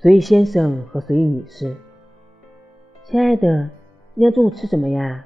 随意先生和随意女士，亲爱的，今天中午吃什么呀？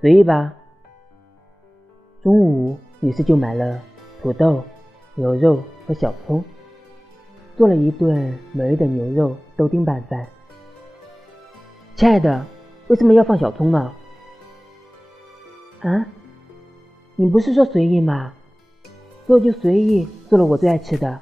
随意吧。中午，女士就买了土豆、牛肉和小葱，做了一顿美味的牛肉豆丁拌饭。亲爱的，为什么要放小葱呢？啊？你不是说随意吗？所以就随意做了我最爱吃的。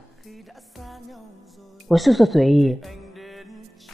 我是说随意，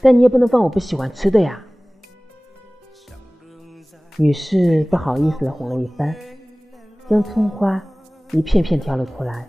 但你也不能放我不喜欢吃的呀。女士不好意思的哄了一番，将葱花一片片挑了出来，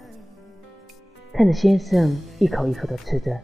看着先生一口一口的吃着，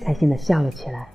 开心的笑了起来。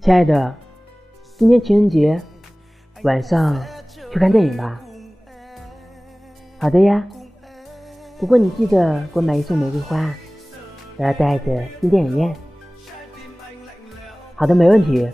亲爱的，今天情人节，晚上去看电影吧。好的呀。不过你记得给我买一束玫瑰花，我要带着去电影院。好的，没问题。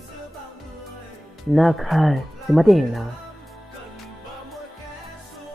那看什么电影呢？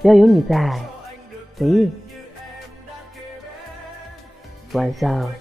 只要有你在，随意。晚上，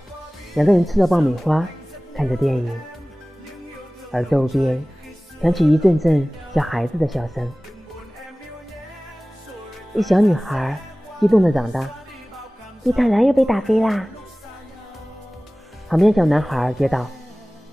两个人吃着爆米花，看着电影，而周边响起一阵阵小孩子的笑声。一小女孩。激动的嚷道：“地毯蓝又被打飞啦！”旁边小男孩接道：“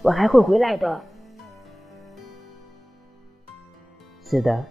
我还会回来的。”是的，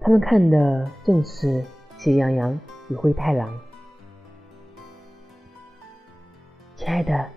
他们看的正是《喜羊羊与灰太狼》。亲爱的，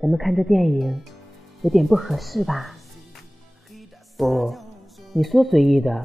咱们看这电影有点不合适吧？不，你说随意的，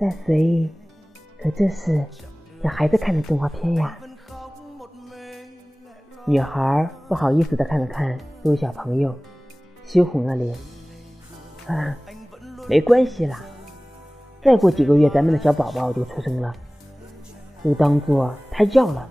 再随意。可这是小孩子看的动画片呀！女孩不好意思的看了看这位小朋友，羞红了脸。啊，没关系啦，再过几个月咱们的小宝宝就出生了，就当做胎教了，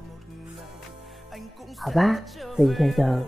好吧，所以先生。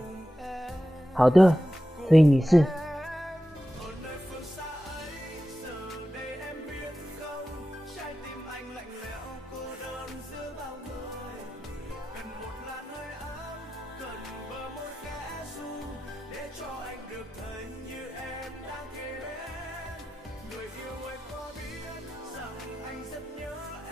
好的，所以女士。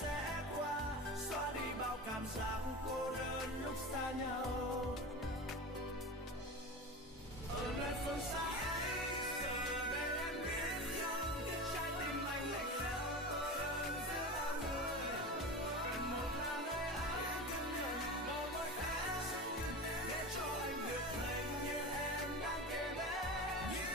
sẽ qua xóa đi bao cảm giác cô đơn lúc xa nhau.